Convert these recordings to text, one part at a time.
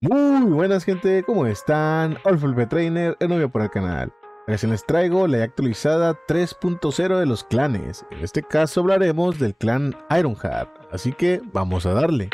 Muy buenas gente, ¿cómo están? Olfulpe Trainer, el novio por el canal. Recién les traigo la actualizada 3.0 de los clanes. En este caso hablaremos del clan Ironheart, así que vamos a darle.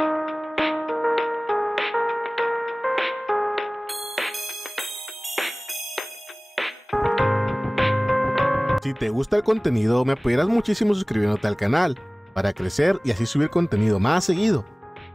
Si te gusta el contenido, me apoyarás muchísimo suscribiéndote al canal, para crecer y así subir contenido más seguido.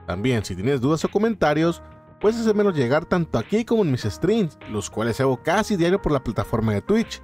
También, si tienes dudas o comentarios, puedes hacérmelo llegar tanto aquí como en mis streams, los cuales hago casi diario por la plataforma de Twitch.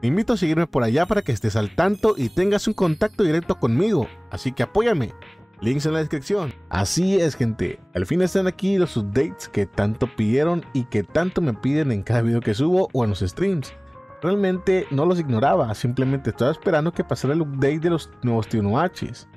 Te invito a seguirme por allá para que estés al tanto y tengas un contacto directo conmigo, así que apóyame. Links en la descripción. Así es, gente. Al fin están aquí los updates que tanto pidieron y que tanto me piden en cada video que subo o en los streams. Realmente no los ignoraba, simplemente estaba esperando que pasara el update de los nuevos TNHs.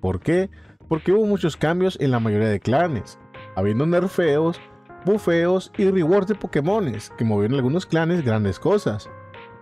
¿Por qué? Porque hubo muchos cambios en la mayoría de clanes, habiendo nerfeos, bufeos y rewards de Pokémones que movieron algunos clanes grandes cosas.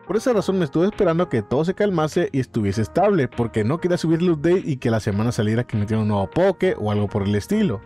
Por esa razón me estuve esperando a que todo se calmase y estuviese estable, porque no quería subir el update y que la semana saliera que metieran un nuevo Poké o algo por el estilo.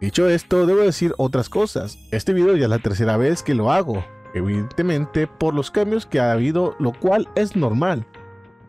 Dicho esto, debo decir otras cosas. Este video ya es la tercera vez que lo hago, evidentemente por los cambios que ha habido, lo cual es normal.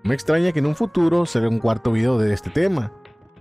Me extraña que en un futuro salga un cuarto video de este tema,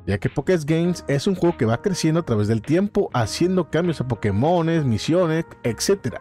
ya que Pokémon Games es un juego que va creciendo a través del tiempo, haciendo cambios a Pokémones, misiones, etc.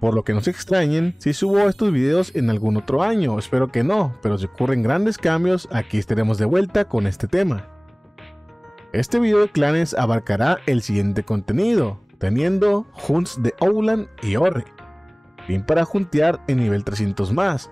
Por lo que no se extrañen si subo estos videos en algún otro año, espero que no, pero si ocurren grandes cambios, aquí estaremos de vuelta con este tema. Este video de clanes abarcará el siguiente contenido, teniendo Hunts de Owlan y Orre, Team para juntear en nivel 300 más,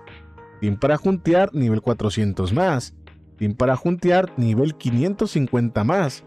Team para juntear nivel 400 más, Team para juntear nivel 550 más,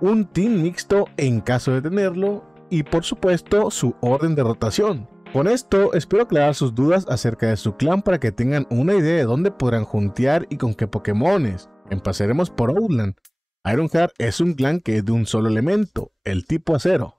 un team mixto en caso de tenerlo y por supuesto su orden de rotación. Con esto espero aclarar sus dudas acerca de su clan para que tengan una idea de dónde podrán juntear y con qué Pokémones. Empezaremos por Outland. Ironheart es un clan que es de un solo elemento, el tipo acero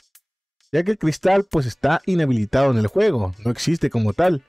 ya que el cristal pues está inhabilitado en el juego, no existe como tal.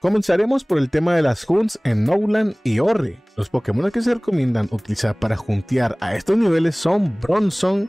Comenzaremos por el tema de las hunts en Nowland y Orre. Los Pokémon que se recomiendan utilizar para juntear a estos niveles son Bronzong,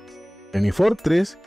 Fortress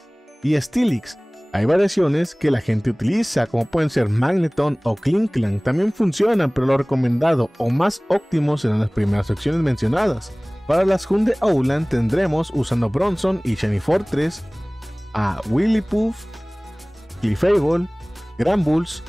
y Steelix. Hay variaciones que la gente utiliza, como pueden ser Magneton o Klinklang, también funcionan, pero lo recomendado o más óptimo serán las primeras secciones mencionadas. Para las Hunt de Owland tendremos usando Bronzong y Shiny Fortress a Willipoof, Clefable, Granbulls,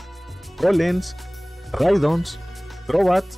Rollens, Rhydons, Crobats,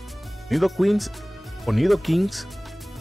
Nidoqueens o Nidokings,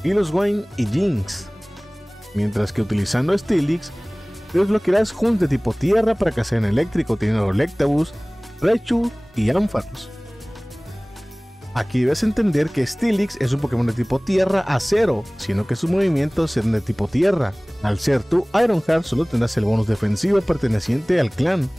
Wayne y Jinx. Mientras que utilizando Steelix, desbloquearás Hunts de tipo tierra para que sean eléctrico teniendo Electabuzz, Raichu y Ampharos. Aquí debes entender que Steelix es un Pokémon de tipo tierra a cero, sino que sus movimientos serán de tipo tierra. Al ser tú Ironheart solo tendrás el bonus defensivo perteneciente al clan,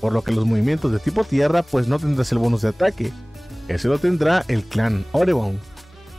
por lo que los movimientos de tipo tierra pues no tendrás el bonus de ataque. Ese lo tendrá el clan Orebon.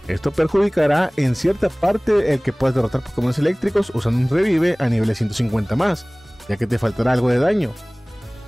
Esto perjudicará en cierta parte el que puedas derrotar Pokémon eléctricos usando un revive a nivel de 150 más, ya que te faltará algo de daño.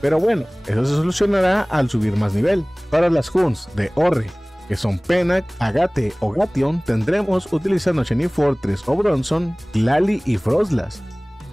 Pero bueno, eso se solucionará al subir más nivel. Para las Huns de Orre que son Penac, Agate o Gation, tendremos utilizando Shiny Fortress o Bronson, Lali y Frostlass.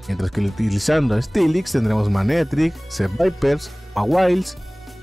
Mientras que utilizando Steelix tendremos Manectric, Vipers, Mawailes,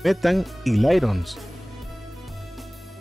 Metan y Lyrons.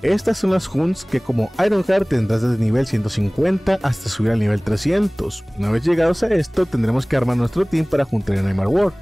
Estas son las hunts que como Ironheart tendrás desde nivel 150 hasta subir al nivel 300. Una vez llegados a esto tendremos que armar nuestro team para juntar en Neymar World.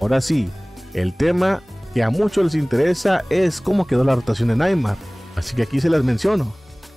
Ahora sí, el tema que a muchos les interesa es cómo quedó la rotación de Neymar así que aquí se las menciono.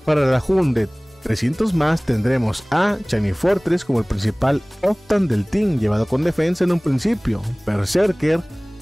Para la Jun de 300 más tendremos a Shiny Fortress como el principal Octan del team, llevado con defensa en un principio. Berserker,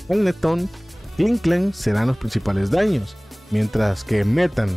Magneton, Klinklang serán los principales daños, mientras que Metan,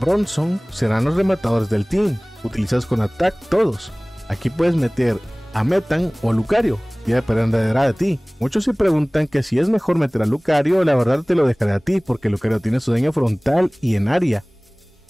Bronson serán los rematadores del team, utilizados con Attack todos. Aquí puedes meter a Metan o Lucario, ya dependerá de ti. Muchos se preguntan que si es mejor meter a Lucario, la verdad te lo dejaré a ti, porque Lucario tiene su daño frontal y en área.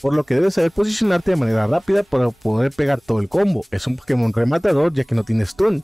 Por lo que debes saber posicionarte de manera rápida para poder pegar todo el combo. Es un Pokémon rematador ya que no tiene stun.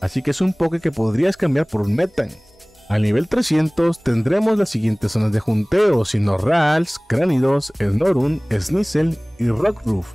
Así que es un Poké que podrías cambiar por un Metan. A nivel 300 tendremos las siguientes zonas de junteo, sino Rals, Cranidos, Snorun, Snizzle y Rockroof.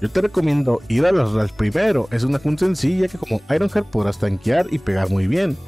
Yo te recomiendo ir a los RALs primero, es una Hun sencilla que como Ironheart podrás tanquear y pegar muy bien.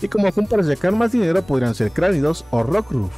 Y como Hun para sacar más dinero podrían ser Cranidos o Roof.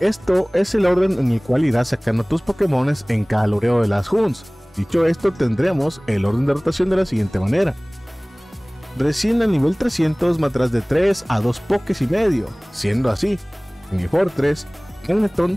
Esto es el orden en el cual irás sacando tus Pokémon en cada loreo de las Huns. Dicho esto, tendremos el orden de rotación de la siguiente manera. Recién a nivel 300 matarás de 3 a 2 Pokés y medio, siendo así, Fortress, Magneton,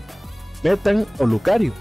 Metan o Lucario.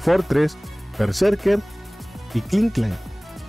Fortress, Berserker y Klinklang.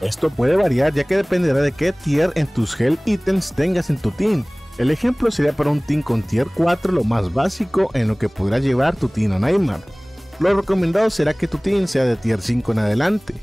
Esto puede variar ya que dependerá de qué tier en tus Hell Items tengas en tu team. El ejemplo sería para un team con tier 4 lo más básico en lo que podrá llevar tu team a Nightmare. Lo recomendado será que tu team sea de tier 5 en adelante.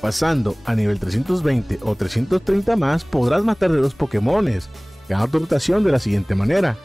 Pasando a nivel 320 o 330 más podrás matar de dos Pokémones, ganar tu rotación de la siguiente manera.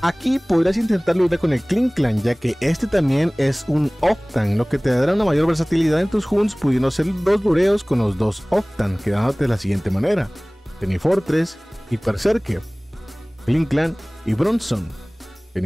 Aquí podrás intentar luchar con el Klinklang, ya que este también es un Octan, lo que te dará una mayor versatilidad en tus Hunts, pudiendo hacer dos bureos con los dos Octan, quedándote de la siguiente manera: Fortress y Berserker, Klinklang y Bronson,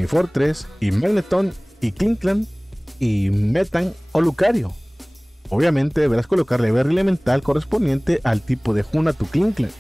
Fortress y Magneton y Klinklang y Metan o Lucario. Obviamente deberás colocarle berry elemental correspondiente al tipo de Hun a tu Klinklang.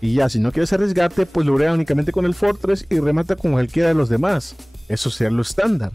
Y ya, si no quieres arriesgarte, pues lurea únicamente con el Fortress y remata con cualquiera de los demás. Eso sea lo estándar.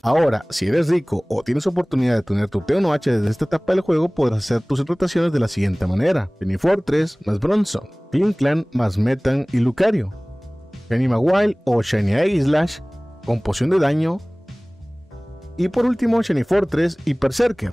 Ahora, si eres rico o tienes oportunidad de tener tu T1H desde esta etapa del juego, podrás hacer tus rotaciones de la siguiente manera. Penny Fortress más Bronson, Clan más Metan y Lucario, Shiny Wild o Shiny Slash con poción de daño. Y por último, Shiny Fortress y Berserker.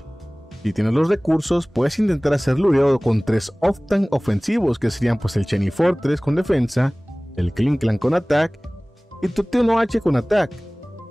Si tienes los recursos, puedes intentar hacer lureado con tres off-tank ofensivos, que serían pues el Shiny Fortress con defensa, el Clan con attack y tu T1H con attack.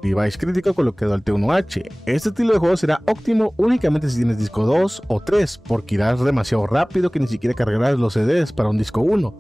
Device crítico colocado al T1H. Este estilo de juego será óptimo únicamente si tienes disco 2 o 3, porque irás demasiado rápido que ni siquiera cargarás los CDs para un disco 1.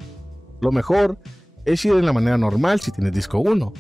Lo mejor es ir en la manera normal si tienes disco 1,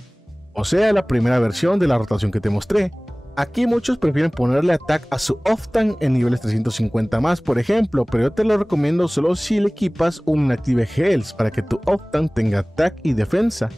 o sea la primera versión de la rotación que te mostré, Aquí muchos prefieren ponerle attack a su off-tank en niveles 350 más, por ejemplo, pero yo te lo recomiendo solo si le equipas un Active Health para que tu off-tank tenga attack y defensa.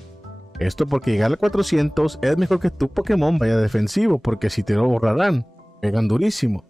Esto porque llegar a 400 es mejor que tu Pokémon vaya defensivo, porque si te lo borrarán, pegan durísimo.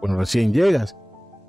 Cuando recién llegas.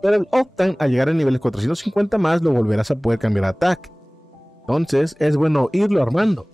Pero el off-tank al llegar a niveles 450 más lo volverás a poder cambiar a attack. Entonces es bueno irlo armando.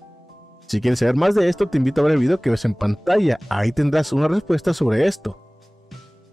Si quieres saber más de esto, te invito a ver el video que ves en pantalla, ahí tendrás una respuesta sobre esto.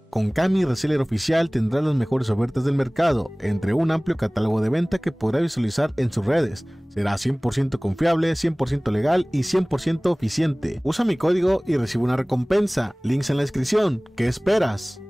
Con Kami Reseller Oficial tendrás las mejores ofertas del mercado, entre un amplio catálogo de venta que podrás visualizar en sus redes. Será 100% confiable, 100% legal y 100% eficiente. Usa mi código y recibe una recompensa. Links en la descripción. ¿Qué esperas?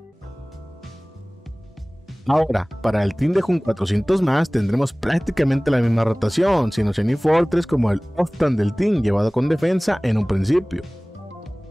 Ahora, para el Team de Jun 400 más tendremos prácticamente la misma rotación, sino Shiny Fortress como el Oftan del Team llevado con defensa en un principio.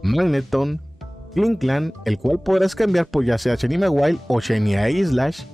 Magneton, Clan, el cual podrás cambiar por ya sea Shiny Wild o Shiny Slash,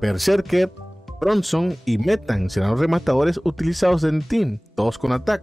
Berserker, Bronson y Metan serán los rematadores utilizados en el team, todos con attack.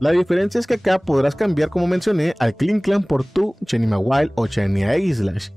La diferencia es que acá podrás cambiar como mencioné al Clan por tu Shiny Wild o Shiny Slash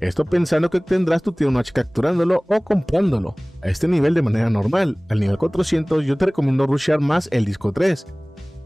esto pensando que tendrás tu tío Noche capturándolo o comprándolo. A este nivel de manera normal. Al nivel 400 yo te recomiendo rushear más el disco 3.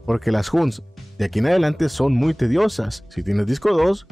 Porque las hunts de aquí en adelante son muy tediosas. Si tienes disco 2,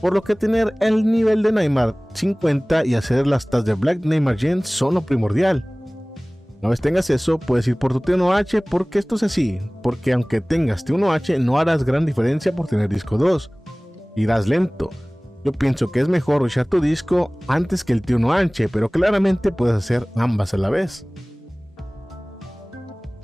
por lo que tener el nivel de Neymar 50 y hacer las tasks de Black Neymar Gen son lo primordial. Una vez tengas eso, puedes ir por tu T1H porque esto es así, porque aunque tengas T1H no harás gran diferencia por tener disco 2. Irás lento, yo pienso que es mejor rushar tu disco antes que el T1H, pero claramente puedes hacer ambas a la vez.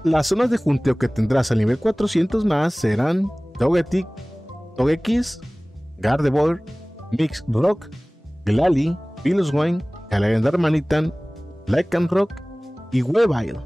Las zonas de junteo que tendrás al nivel 400 más serán Togetic, Togekiss, Gardevoir, Mix Rock, Glalie, Piloswine, Calendar Manitan, Rock y Weavile.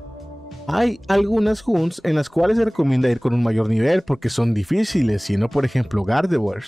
Hay algunas hunts en las cuales se recomienda ir con un mayor nivel porque son difíciles, sino por ejemplo Gardevoir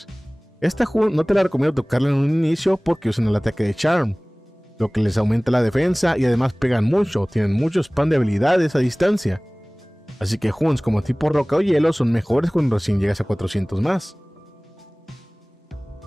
esta Hun no te la recomiendo tocarla en un inicio porque usan el ataque de Charm, lo que les aumenta la defensa y además pegan mucho, tienen mucho spam de habilidades a distancia. Así que Huns como tipo roca o hielo son mejores cuando recién llegas a 400 más.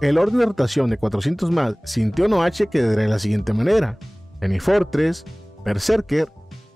El orden de rotación de 400 más sin Tiono H quedará de la siguiente manera: Penny Fortress, Berserker,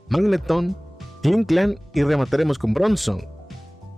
Magneton, Clan y remataremos con Bronson.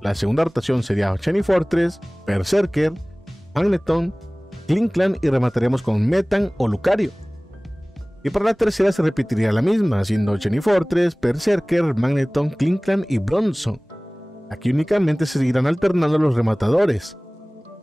La segunda rotación sería Shiny Fortress, Berserker, Magneton, Klinklan y remataríamos con Metan o Lucario. Y para la tercera se repetiría la misma, siendo Shiny Fortress, Berserker, Magneton, Klinklan y Bronson. Aquí únicamente se seguirán alternando los rematadores.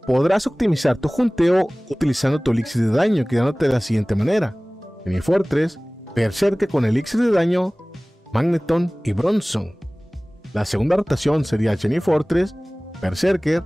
Podrás optimizar tu junteo utilizando tu elixir de daño, quedándote de la siguiente manera. Shiny Fortress, Berserker con elixir de daño, Magneton y Bronson. La segunda rotación sería Shiny Fortress, Berserker,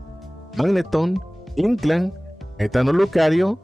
Magneton, Inklan, Metano Lucario.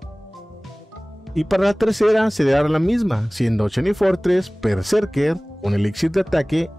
Y para la tercera se dará la misma, siendo Shiny Fortress, Berserker con elixir de ataque,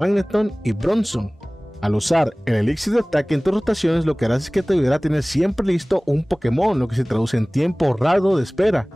Magneton y Bronson. Al usar el elixir de ataque en tus rotaciones, lo que harás es que te ayudará a tener siempre listo un Pokémon, lo que se traduce en tiempo ahorrado de espera,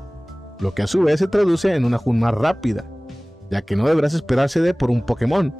lo que a su vez se traduce en una Jun más rápida, ya que no deberás esperarse de por un Pokémon.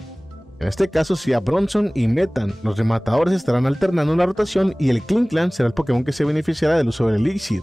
En este caso, si a Bronson y Metan, los rematadores estarán alternando una rotación y el Klinklan será el Pokémon que se beneficiará del uso del Elixir,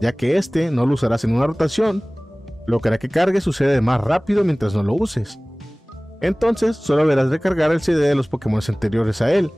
ya que este no lo usarás en una rotación, lo que hará que cargue sucede más rápido mientras no lo uses. Entonces, solo verás recargar el CD de los Pokémon anteriores a él.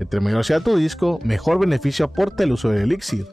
Entre mayor sea tu disco, mejor beneficio aporta el uso del Elixir.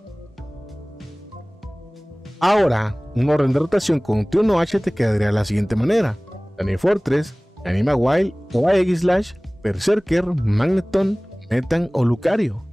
Ahora, un orden de rotación con un T1H te quedaría de la siguiente manera. Danny Fortress, Anima Wild o Aegislash, Berserker, Magneton, Metan o Lucario.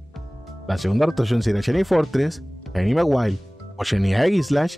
La segunda rotación sería Shiny Fortress, Anima Wild o Shiny Aegislash,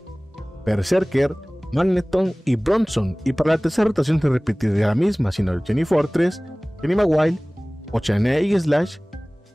Berserker, Magneton y Bronson. Y para la tercera rotación se repetiría la misma, sino Shiny Fortress, Anima Wild o Shiny Aegislash,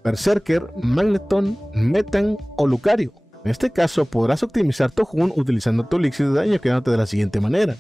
Berserker, Magneton, Metan o Lucario. En este caso podrás optimizar tu Jun utilizando tu elixir de daño quedándote de la siguiente manera.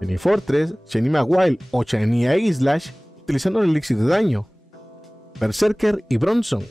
Shiny Fortress, Shiny Wild o Shiny Slash utilizando el elixir de daño. Berserker y Bronson.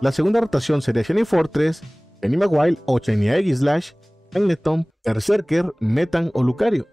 La segunda rotación sería Shiny Fortress, Shiny Wild o Shiny Slash, Magneton, Berserker, Metan o Lucario.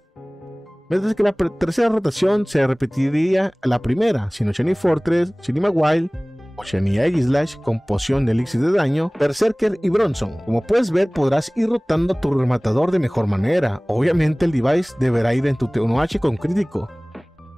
Mientras que la tercera rotación se repetiría la primera, sino Shiny Fortress, Shiny Wild o Shiny Slash con poción de elixir de daño, Berserker y Bronson. Como puedes ver, podrás ir rotando tu rematador de mejor manera. Obviamente el device deberá ir en tu T1H con crítico.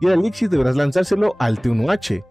Y el elixir deberás lanzárselo al T1H.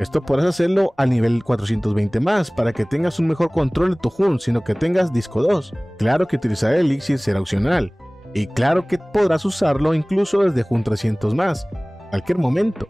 Esto podrás hacerlo al nivel 420 más para que tengas un mejor control de tu Jun, sino que tengas disco 2. Claro que utilizar el elixir será opcional. Y claro que podrás usarlo incluso desde Jun 300 más, cualquier momento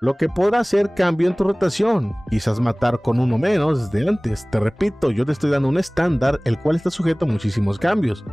lo que podrá hacer cambio en tu rotación, quizás matar con uno menos desde antes. Te repito, yo te estoy dando un estándar el cual está sujeto a muchísimos cambios.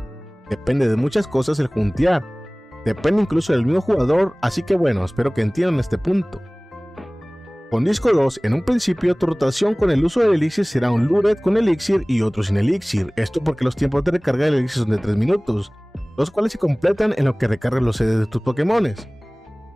Depende de muchas cosas el juntear. Depende incluso del mismo jugador, así que bueno, espero que entiendan este punto. Con disco 2, en un principio tu rotación con el uso del elixir será un Lured con elixir y otro sin elixir, esto porque los tiempos de recarga del elixir son de 3 minutos, los cuales se completan en lo que recargan los CDs de tus Pokémones.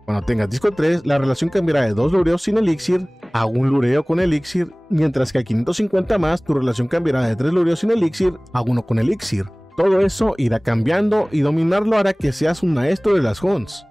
Cuando tengas disco 3, la relación cambiará de 2 lureos sin elixir a un lureo con elixir, mientras que a 550 más tu relación cambiará de 3 lureos sin elixir a 1 con elixir. Todo eso irá cambiando y dominarlo hará que seas un maestro de las Hons.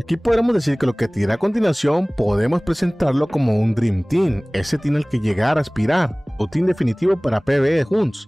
Aquí podemos decir que lo que te dirá a continuación podemos presentarlo como un Dream Team, ese team al que llegar a aspirar, o team definitivo para PvE Huns.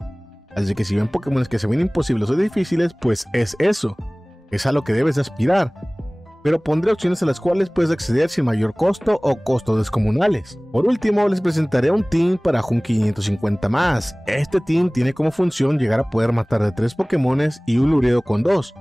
Así que si ven Pokémon que se ven imposibles o difíciles, pues es eso, es a lo que debes aspirar, pero pondré opciones a las cuales puedes acceder sin mayor costo o costos descomunales. Por último, les presentaré un team para Jun 550 más. Este team tiene como función llegar a poder matar de 3 Pokémones y un Luredo con 2.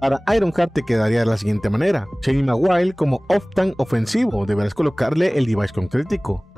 Para Ironheart te quedaría de la siguiente manera. Shiny Wild como off-tank ofensivo, deberás colocarle el device con crítico.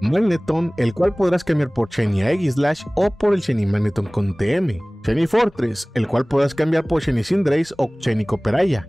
Magneton, el cual podrás cambiar por Shiny Aegislash o por el Shiny Magneton con TM. Shiny Fortress, el cual podrás cambiar por Shiny Cinderace o Shiny Copperaya.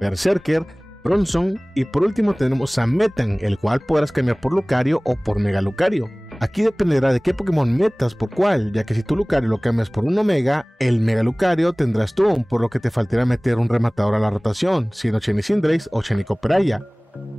Berserker, Bronson y por último tenemos a Metan, el cual podrás cambiar por Lucario o por Mega Lucario. Aquí dependerá de qué Pokémon metas por cuál, ya que si tu Lucario lo cambias por un Omega, el Mega Lucario tendrás tú, por lo que te faltará meter un rematador a la rotación, siendo Shiny Cinderace o Shiny Copperaya.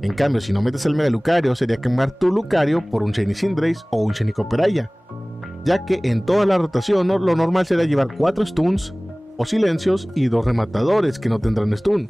En cambio, si no metes el Mega Lucario, sería quemar tu Lucario por un Shiny Cinderace o un Shiny Copperaya, ya que en toda la rotación lo normal sería llevar 4 stuns o silencios y 2 rematadores que no tendrán stun.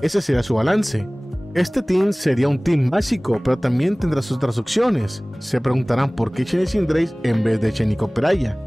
Ese sería su balance. Este team sería un team básico, pero también tendrá sus otras opciones. Se preguntarán por qué Shiny Cinderace en vez de Shiny Copperaya.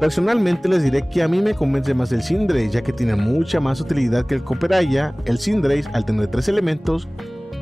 Personalmente les diré que a mí me convence más el Cinderace, ya que tiene mucha más utilidad que el Copperaya. El Cinderace, al tener tres elementos,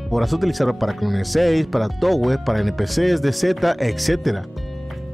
podrás utilizarlo para clones 6, para Tower, para NPCs, DZ, etc.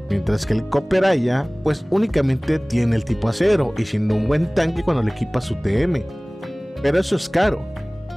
Mientras que el Copperaya, pues únicamente tiene el tipo acero y siendo un buen tanque cuando le equipas su TM. Pero eso es caro,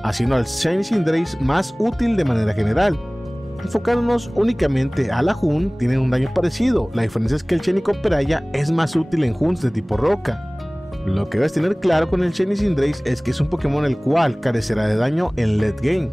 haciendo al Shiny Cinderace más útil de manera general. Enfocándonos únicamente a la Hun, tienen un daño parecido, la diferencia es que el Shiny Copperaya es más útil en Huns de tipo roca. Lo que debes tener claro con el Shiny Cinderace es que es un Pokémon el cual carecerá de daño en late game,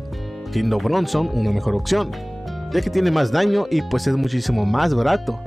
siendo Bronzong una mejor opción, ya que tiene más daño y pues es muchísimo más barato.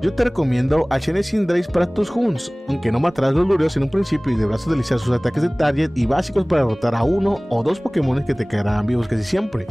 Yo te recomiendo a Shiny Cinderace para tus Huns, aunque no matarás los lureos en un principio y deberás utilizar sus ataques de target y básicos para derrotar a uno o dos Pokémon que te caerán vivos casi siempre.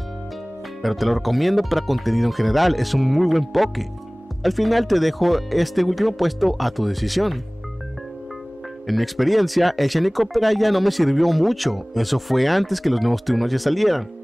Pero te lo recomiendo para contenido en general, es un muy buen Poké. Al final te dejo este último puesto a tu decisión. En mi experiencia, el Shiny Copperaya no me sirvió mucho, eso fue antes que los nuevos turnos salieran.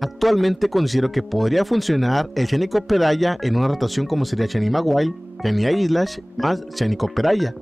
Actualmente considero que podría funcionar el Shiny Copperaya en una rotación como sería Shiny Maguile, Shiny Aislash más Shiny Copperaya.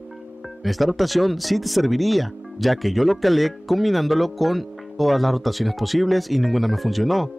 En esta rotación sí te serviría, ya que yo lo calé combinándolo con todas las rotaciones posibles y ninguna me funcionó.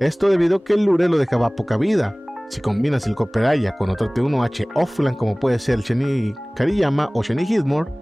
Esto debido a que el Lure lo dejaba poca vida. Si combinas el Copperaya con otro T1H offline como puede ser el Shiny Kariyama o Shiny Hitmore,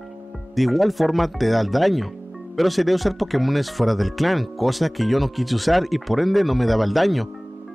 de igual forma te da el daño, pero sería usar Pokémones fuera del clan, cosa que yo no quise usar y por ende no me daba el daño.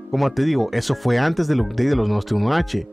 Como te digo, eso fue antes del update de los nuevos T1H.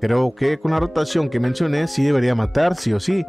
Creo que con la rotación que mencioné sí debería matar sí o sí.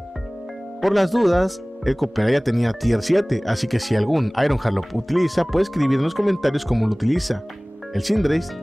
Por las dudas, el ya tenía tier 7, así que si algún Ironheart lo utiliza, puede escribir en los comentarios cómo lo utiliza. El Cinderace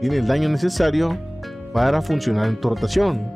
tiene el daño necesario para funcionar en tu rotación,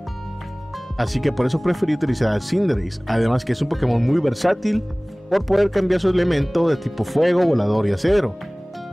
así que por eso preferí utilizar al Cinderace, además que es un Pokémon muy versátil por poder cambiar su elemento de tipo fuego, volador y acero,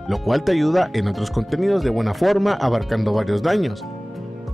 lo cual te ayuda en otros contenidos de buena forma abarcando varios daños.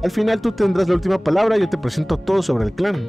Al final tú tendrás la última palabra y yo te presento todo sobre el clan.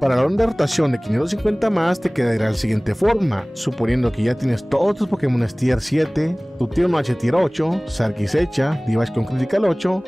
Para la ronda de rotación de 550 más te quedará de la siguiente forma, suponiendo que ya tienes todos tus Pokémon tier 7, tu tier 1 H tier 8, Sarkis hecha, Device con Critical 8,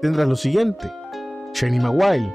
tendrás lo siguiente. Shiny Maguile,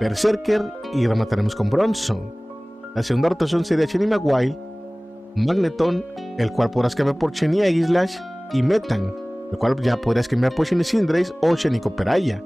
Berserker y remataremos con Bronson. La segunda rotación sería Shiny Maguile, Magneton, el cual podrás cambiar por Shiny Aegislash y Metan, el cual ya podrás cambiar por Shiny Cinderace o Shiny Copperaya.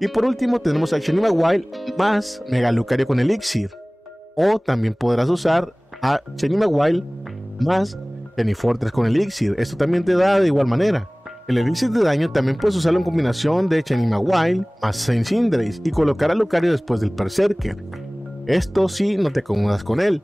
Y por último tenemos a Shiny Maguile más Mega Lucario con Elixir. O también podrás usar a Shiny Maguile más Shiny Fortress con Elixir. Esto también te da de igual manera. El elixir de daño también puedes usarlo en combinación de Wild más Saint Cinderace y colocar a Lucario después del Berserker. Esto sí no te acomodas con él,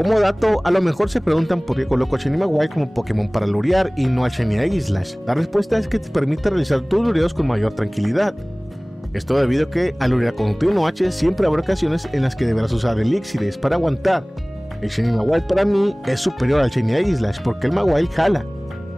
Como dato, a lo mejor se preguntan por qué coloco a Shiny Maguire como Pokémon para lurear y no a Shiny Aegislash. La respuesta es que te permite realizar tus lureos con mayor tranquilidad. Esto debido a que al lurear con T1H siempre habrá ocasiones en las que deberás usar elixires para aguantar. El Shiny Maguire para mí es superior al Shiny Aegislash porque el Maguire jala.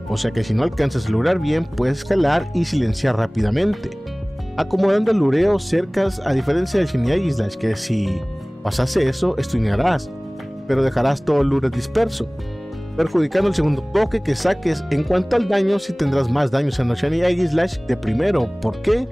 O sea que si no alcanzas lurear bien, puedes jalar y silenciar rápidamente. Acomodando el lureo cercas a diferencia del Shiny Aegislash que si pasase eso, estunearás pero dejarás todo el lure disperso, perjudicando el segundo toque que saques. En cuanto al daño, si tendrás más daño usando Shiny Slash de primero. ¿Por qué?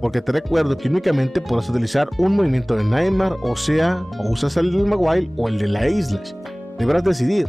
Porque te recuerdo que únicamente podrás utilizar un movimiento de Nightmare, o sea, o usas el del Mawile o el de la Slash. Deberás decidir.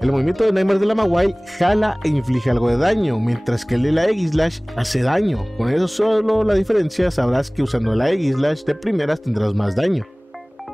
El movimiento de Nightmare de la Mawile jala e inflige algo de daño, mientras que el de la Slash hace daño. Con eso solo la diferencia sabrás que usando la Slash de primeras tendrás más daño.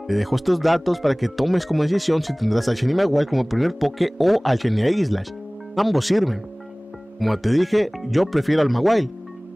Te dejo estos datos para que tomes como decisión si tendrás al Shiny Maguire como primer Poké o al Shiny Aegislash. Ambos sirven. Como te dije, yo prefiero al Maguire,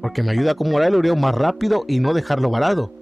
porque me ayuda a acumular el oreo más rápido y no dejarlo varado.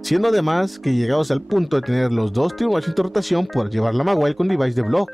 Siendo además que llegados al punto de tener los dos Team en rotación, por llevar la Maguire con device de block,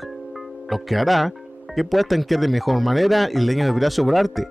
lo que hará que pueda tanquear de mejor manera y leña deberá sobrarte.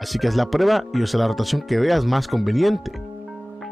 Así que haz la prueba y usa la rotación que veas más conveniente.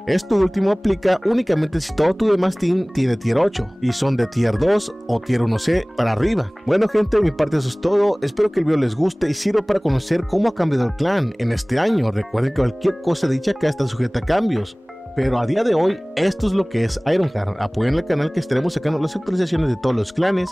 Esto último aplica únicamente si todo tu demás team tiene tier 8 y son de tier 2 o tier 1C para arriba. Bueno gente, de mi parte eso es todo, espero que el video les guste y sirva para conocer cómo ha cambiado el clan en este año. Recuerden que cualquier cosa dicha acá está sujeta a cambios. Pero a día de hoy, esto es lo que es Ironheart. Apoyen el canal que estaremos sacando las actualizaciones de todos los clanes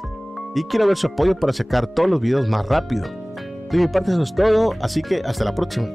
y quiero ver su apoyo para sacar todos los videos más rápido. De mi parte eso es todo, así que hasta la próxima.